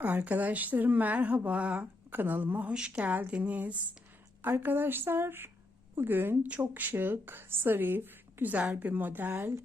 Arkadaşlarım merhaba. Kanalıma hoş geldiniz. Arkadaşlar bugün çok şık, zarif, güzel bir model.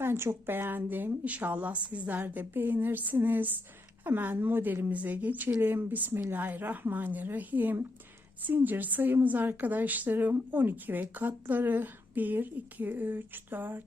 Ben çok beğendim. İnşallah sizler de beğenirsiniz. Hemen modelimize geçelim. Bismillahirrahmanirrahim. Zincir sayımız arkadaşlarım 12 ve katları 1, 2, 3, 4,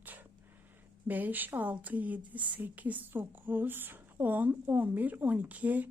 5, 6, 7, 8, 9, 10, 11, 12,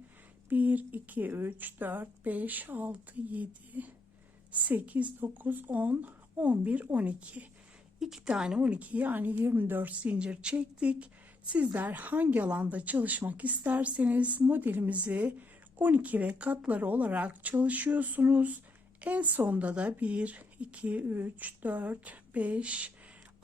1, 2, 3, 4, 5, 6, 7, 8, 9, 10, 11, 12. 2 tane 12 yani 24 zincir çektik. Sizler hangi alanda çalışmak isterseniz modelimizi 12 ve katları olarak çalışıyorsunuz. En sonda da 1, 2, 3, 4, 5,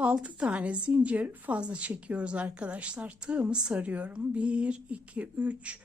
6 tane zincir fazla çekiyoruz arkadaşlar. Tığımı sarıyorum. 1, 2, 3,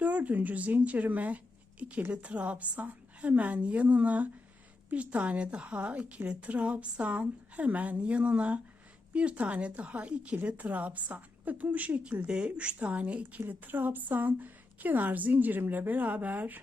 4. zincirime ikili trabzan. Hemen yanına bir tane daha ikili trabzan. Hemen yanına bir tane daha ikili trabzan. Bakın bu şekilde 3 tane ikili trabzan kenar zincirimle beraber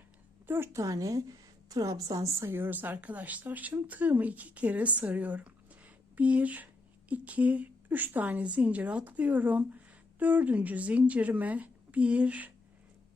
4 tane trabzan sayıyoruz arkadaşlar. Şimdi tığımı iki kere sarıyorum. 1 2 3 tane zincir atlıyorum. Dördüncü zincirime bir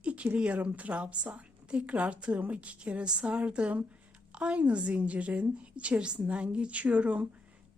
ikili yarım trabzan. Tekrar tığımı iki kere sardım. Aynı zincirin içerisinden geçiyorum.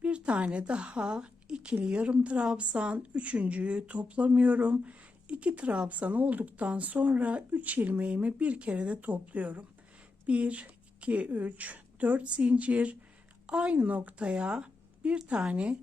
Bir tane daha ikili yarım trabzan. Üçüncüyü toplamıyorum. İki trabzan olduktan sonra 3 ilmeğimi bir kere de topluyorum. 1 2 3 4 zincir aynı noktaya bir tane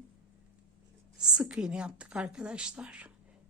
sık iğne yaptık arkadaşlar.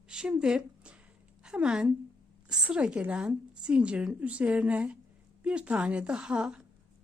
Şimdi hemen sıra gelen zincirin üzerine bir tane daha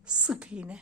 sık iğne.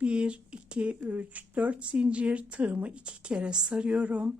1 2 3 4 zincir tığımı iki kere sarıyorum.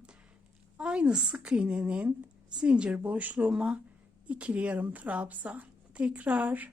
Aynı sık iğnenin zincir boşluğuma ikili yarım trabzan. Tekrar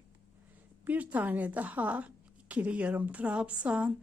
bir tane daha ikili yarım trabzan.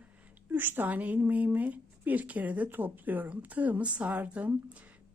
3 tane ilmeğimi bir kere de topluyorum. Tığımı sardım.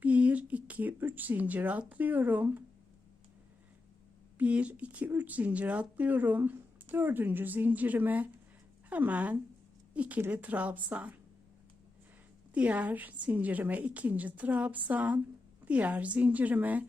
1 2 3 zincir atlıyorum. 1 2 3 zincir atlıyorum. Dördüncü zincirime hemen ikili trabzan. Diğer zincirime ikinci trabzan. Diğer zincirime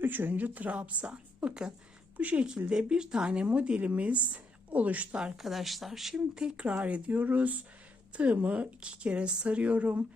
üçüncü trabzan. Bakın bu şekilde bir tane modelimiz oluştu arkadaşlar. Şimdi tekrar ediyoruz. Tığımı iki kere sarıyorum.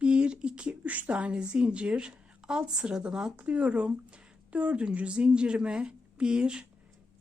1 2 3 tane zincir alt sıradan atlıyorum. Dördüncü zincirime bir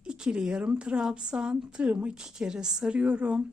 ikili yarım trabzan tığımı iki kere sarıyorum.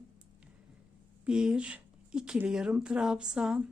Bir ikili yarım trabzan.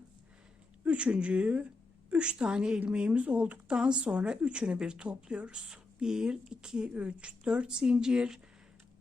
Üçüncüyü üç tane ilmeğimiz olduktan sonra üçünü bir topluyoruz. 1 2 3 4 zincir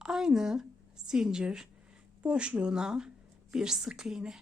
aynı zincir boşluğuna bir sık iğne.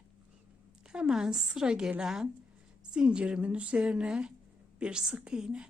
Hemen sıra gelen zincirimin üzerine bir sık iğne.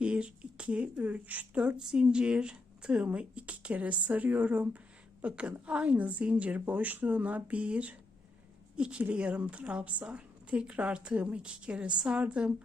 1 2 3 4 zincir tığımı iki kere sarıyorum. Bakın aynı zincir boşluğuna bir ikili yarım trabzan. Tekrar tığımı iki kere sardım.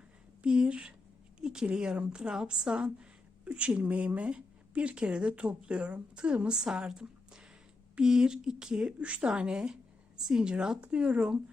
Bir ikili yarım trabzan. 3 ilmeğimi bir kere de topluyorum. Tığımı sardım. 1 2 3 tane zincir atlıyorum.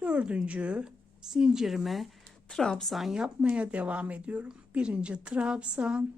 Dördüncü zincirime trabzan yapmaya devam ediyorum. Birinci trabzan,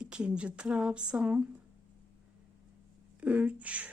ikinci trabzan, üç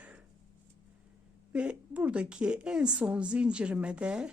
ve buradaki en son zincirime de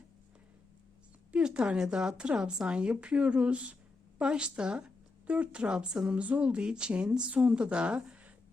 bir tane daha trabzan yapıyoruz. Başta 4 trabzanımız olduğu için sonda da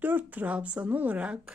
4 trabzan olarak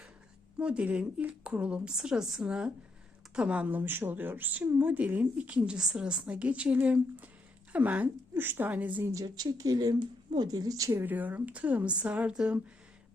modelin ilk kurulum sırasını tamamlamış oluyoruz. Şimdi modelin ikinci sırasına geçelim. Hemen 3 tane zincir çekelim. Modeli çeviriyorum. Tığımı sardım.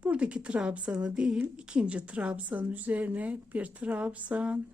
Buradaki trabzanı değil ikinci trabzanın üzerine bir trabzan.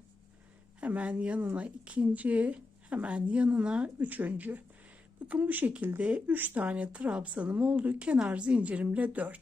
Hemen yanına ikinci. Hemen yanına üçüncü. Bakın bu şekilde 3 tane trabzanım oldu. Kenar zincirimle 4.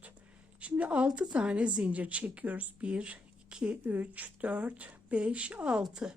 Şimdi 6 tane zincir çekiyoruz. 1, 2, 3, 4, 5, 6.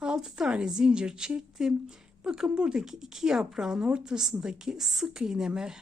6 tane zincir çektim. Bakın buradaki iki yaprağın ortasındaki sık iğneme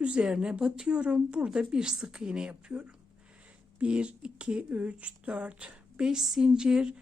üzerine batıyorum. Burada bir sık iğne yapıyorum. 1, 2, 3, 4, 5 zincir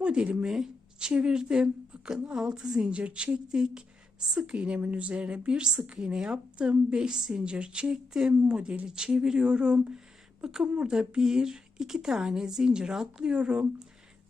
modelimi çevirdim. Bakın 6 zincir çektik. Sık iğnemin üzerine bir sık iğne yaptım. 5 zincir çektim. Modeli çeviriyorum. Bakın burada bir, iki tane zincir atlıyorum.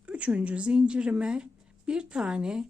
Üçüncü zincirime bir tane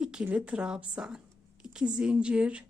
ikili trabzan. iki zincir,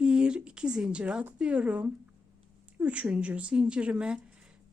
bir, iki zincir atlıyorum. Üçüncü zincirime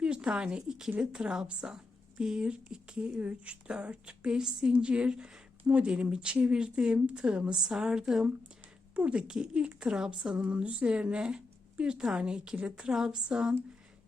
bir tane ikili trabzan. 1, 2, 3, 4, 5 zincir modelimi çevirdim. Tığımı sardım. Buradaki ilk trabzanımın üzerine bir tane ikili trabzan,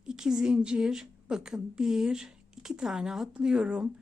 iki zincir. Bakın bir, iki tane atlıyorum.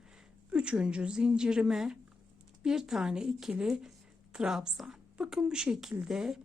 Üçüncü zincirime bir tane ikili trabzan. Bakın bu şekilde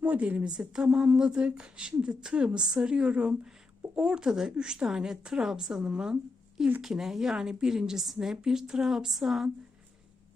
modelimizi tamamladık. Şimdi tığımı sarıyorum. Bu ortada 3 tane trabzanımın ilkine yani birincisine bir trabzan,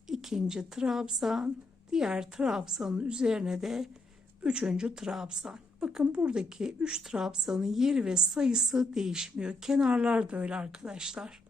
ikinci trabzan, diğer trabzanın üzerine de üçüncü trabzan. Bakın buradaki 3 trabzanın yeri ve sayısı değişmiyor. Kenarlar da öyle arkadaşlar.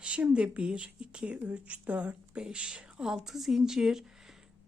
Şimdi 1, 2, 3, 4, 5, 6 zincir.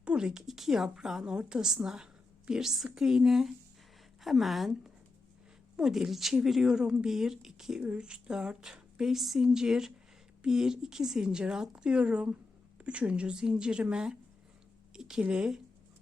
Buradaki iki yaprağın ortasına bir sık iğne. Hemen modeli çeviriyorum. 1, 2, 3, 4, 5 zincir. 1, 2 zincir atlıyorum. Üçüncü zincirime ikili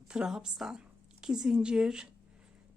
trabzan. 2 zincir.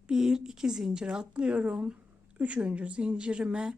1, 2 zincir atlıyorum. Üçüncü zincirime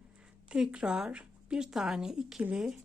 tekrar bir tane ikili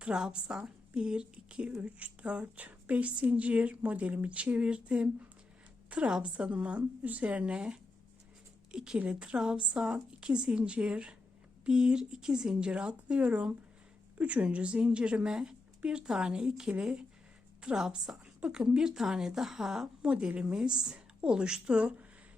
trabzan 1 2 3 4 5 zincir modelimi çevirdim trabzanımın üzerine ikili trabzan 2 zincir 1 2 zincir atlıyorum üçüncü zincirime bir tane ikili trabzan. Bakın bir tane daha modelimiz oluştu.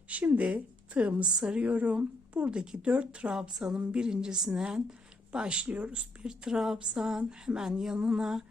Şimdi tığımı sarıyorum. Buradaki 4 trabzanın birincisinden başlıyoruz. Bir trabzan hemen yanına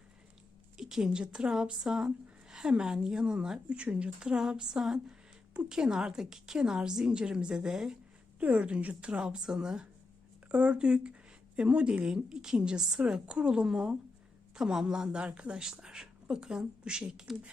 ikinci trabzan hemen yanına üçüncü trabzan. Bu kenardaki kenar zincirimize de dördüncü trabzanı ördük ve modelin ikinci sıra kurulumu tamamlandı arkadaşlar. Bakın bu şekilde.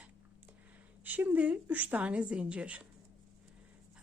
Şimdi üç tane zincir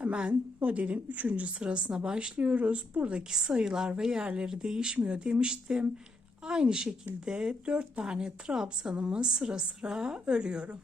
Hemen modelin 3. sırasına başlıyoruz. Buradaki sayılar ve yerleri değişmiyor demiştim. Aynı şekilde 4 tane trabzanımı sıra sıra örüyorum.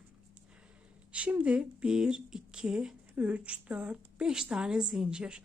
Şimdi 1, 2, 3, 4, 5 tane zincir.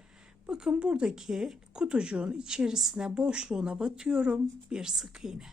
Bakın buradaki kutucuğun içerisine boşluğuna batıyorum. Bir sık iğne.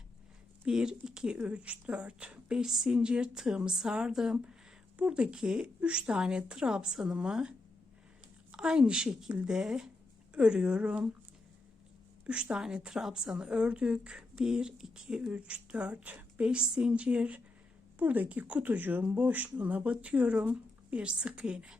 1, 2, 3, 4, 5 zincir tığımı sardım. Buradaki 3 tane trabzanımı Aynı şekilde örüyorum. 3 tane trabzanı ördük. 1, 2, 3, 4, 5 zincir. Buradaki kutucuğun boşluğuna batıyorum. Bir sık iğne.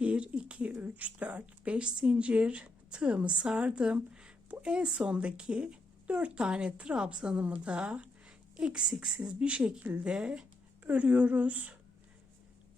1, 2, 3, 4, 5 zincir. Tığımı sardım. Bu en sondaki 4 tane trabzanımı da eksiksiz bir şekilde örüyoruz.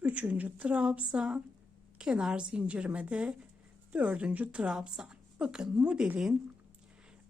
Üçüncü trabzan kenar zincirime de dördüncü trabzan. Bakın modelin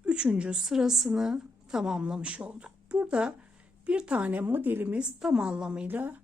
üçüncü sırasını tamamlamış olduk. Burada bir tane modelimiz tam anlamıyla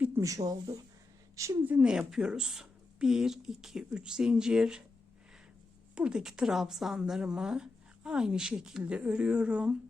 bitmiş oldu. Şimdi ne yapıyoruz? 1, 2, 3 zincir. Buradaki trabzanlarımı aynı şekilde örüyorum.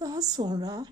Daha sonra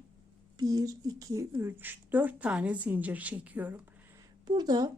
1, 2, 3, 4 tane zincir çekiyorum. Burada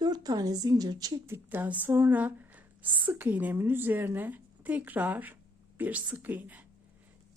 4 tane zincir çektikten sonra sık iğnemin üzerine tekrar bir sık iğne.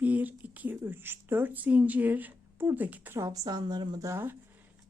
1 2 3 4 zincir. Buradaki trabzanlarımı da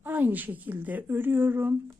aynı şekilde örüyorum.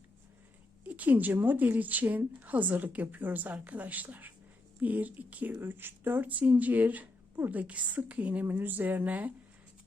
İkinci model için hazırlık yapıyoruz arkadaşlar. 1 2 3 4 zincir. Buradaki sık iğnemin üzerine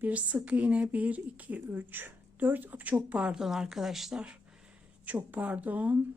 bir sık iğne 1 2 3 4 çok pardon arkadaşlar çok pardon.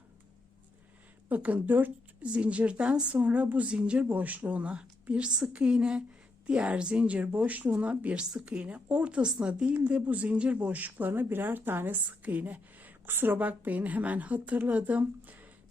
Bakın 4 zincirden sonra bu zincir boşluğuna bir sık iğne diğer zincir boşluğuna bir sık iğne. Ortasına değil de bu zincir boşluklarına birer tane sık iğne. Kusura bakmayın hemen hatırladım.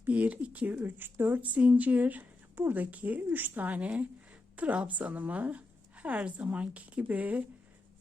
1, 2, 3, 4 zincir. Buradaki 3 tane trabzanımı her zamanki gibi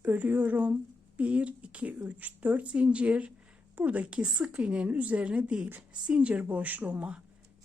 örüyorum. 1, 2, 3, 4 zincir. Buradaki sık iğnenin üzerine değil zincir boşluğuma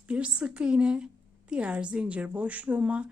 bir sık iğne. Diğer zincir boşluğuma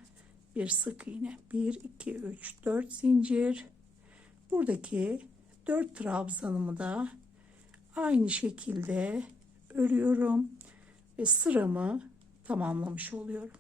bir sık iğne 1 2 3 4 zincir buradaki 4 trabzanımı da aynı şekilde örüyorum ve sıramı tamamlamış oluyorum.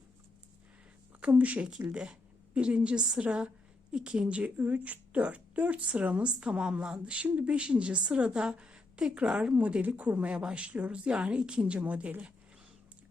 Bakın bu şekilde. Birinci sıra ikinci üç dört. Dört sıramız tamamlandı. Şimdi beşinci sırada tekrar modeli kurmaya başlıyoruz. Yani ikinci modeli.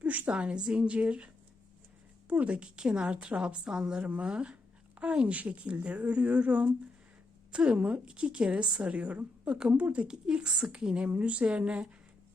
3 tane zincir. Buradaki kenar trabzanlarımı aynı şekilde örüyorum. Tığımı iki kere sarıyorum. Bakın buradaki ilk sık iğnemin üzerine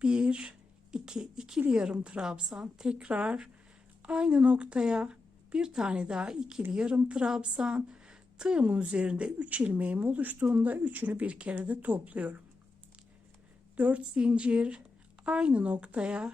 bir, iki, ikili yarım trabzan tekrar aynı noktaya bir tane daha ikili yarım trabzan tığımın üzerinde 3 ilmeğim oluştuğunda üçünü bir kere de topluyorum. 4 zincir aynı noktaya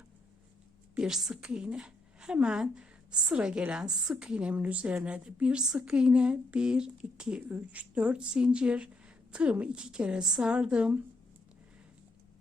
bir sık iğne. Hemen sıra gelen sık iğnemin üzerine de bir sık iğne 1 2 3 4 zincir. Tığımı iki kere sardım.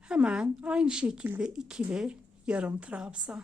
Hemen aynı şekilde ikili yarım trabzan.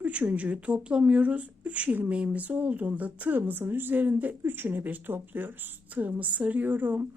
Üçüncüyü toplamıyoruz. 3 ilmeğimiz olduğunda tığımızın üzerinde üçünü bir topluyoruz. Tığımı sarıyorum.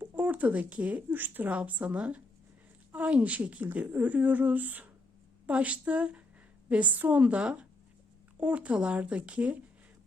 Bu ortadaki 3 trabzanı aynı şekilde örüyoruz. Başta ve sonda ortalardaki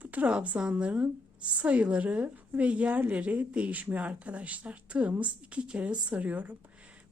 bu trabzanların sayıları ve yerleri değişmiyor arkadaşlar. Tığımız iki kere sarıyorum.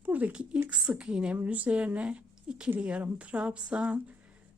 Buradaki ilk sık iğnemin üzerine ikili yarım trabzan,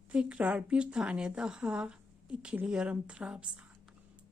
tekrar bir tane daha ikili yarım trabzan.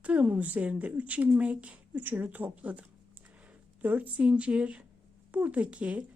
Tığımın üzerinde 3 ilmek, üçünü topladım. 4 zincir. Buradaki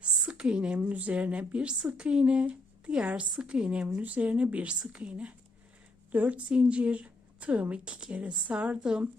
sık iğnemin üzerine bir sık iğne, diğer sık iğnemin üzerine bir sık iğne. 4 zincir tığımı iki kere sardım.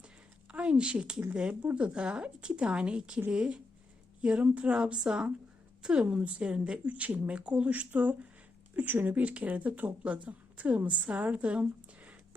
Aynı şekilde burada da iki tane ikili yarım trabzan tığımın üzerinde 3 ilmek oluştu. Üçünü bir kere de topladım. Tığımı sardım.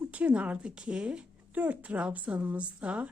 Bu kenardaki 4 trabzanımızda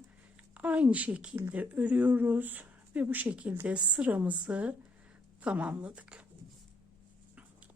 aynı şekilde örüyoruz ve bu şekilde sıramızı tamamladık.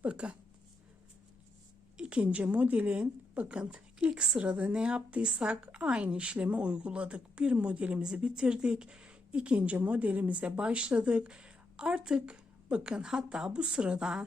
Bakın ikinci modelin bakın ilk sırada ne yaptıysak aynı işlemi uyguladık. Bir modelimizi bitirdik. ikinci modelimize başladık. Artık bakın hatta bu sıradan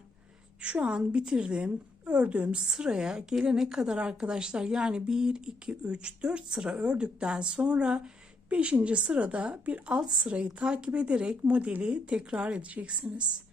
şu an bitirdim ördüğüm sıraya gelene kadar arkadaşlar yani 1 2 3 4 sıra ördükten sonra 5. sırada bir alt sırayı takip ederek modeli tekrar edeceksiniz.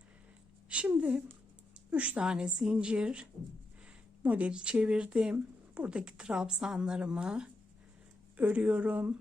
Şimdi 3 tane zincir modeli çevirdim. Buradaki trabzanlarımı örüyorum.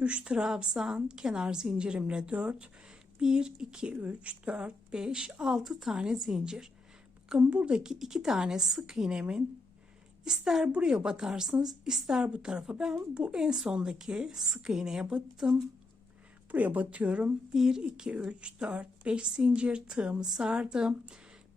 3 trabzan kenar zincirimle 4 1 2 3 4 5 6 tane zincir. Bakın buradaki iki tane sık iğnemin ister buraya batarsınız ister bu tarafa. Ben bu en sondaki sık iğneye battım. Buraya batıyorum. 1 2 3 4 5 zincir tığımı sardım.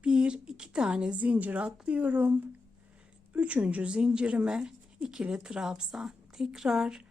1 2 tane zincir atlıyorum. Üçüncü zincirime ikili trabzan. Tekrar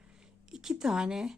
iki tane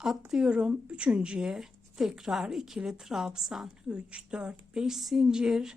atlıyorum. Üçüncüye tekrar ikili trabzan. 3 4 5 zincir.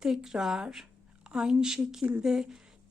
Tekrar aynı şekilde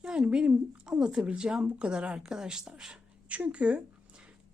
yani benim anlatabileceğim bu kadar arkadaşlar. Çünkü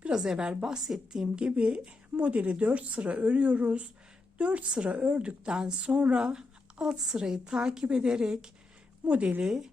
biraz evvel bahsettiğim gibi modeli 4 sıra örüyoruz. 4 sıra ördükten sonra alt sırayı takip ederek modeli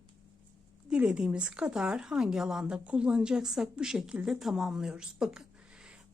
dilediğimiz kadar hangi alanda kullanacaksak bu şekilde tamamlıyoruz. Bakın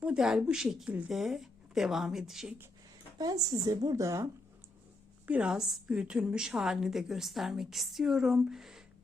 model bu şekilde devam edecek. Ben size burada biraz büyütülmüş halini de göstermek istiyorum.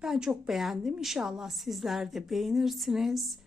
Ben çok beğendim. İnşallah sizler de beğenirsiniz.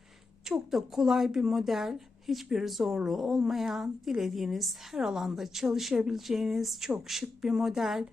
Çok da kolay bir model hiçbir zorluğu olmayan, dilediğiniz her alanda çalışabileceğiniz çok şık bir model.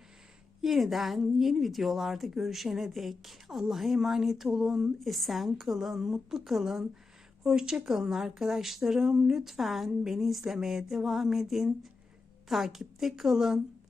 Yeniden yeni videolarda görüşene dek Allah'a emanet olun, esen kalın, mutlu kalın. Hoşça kalın arkadaşlarım. Lütfen beni izlemeye devam edin. Takipte kalın.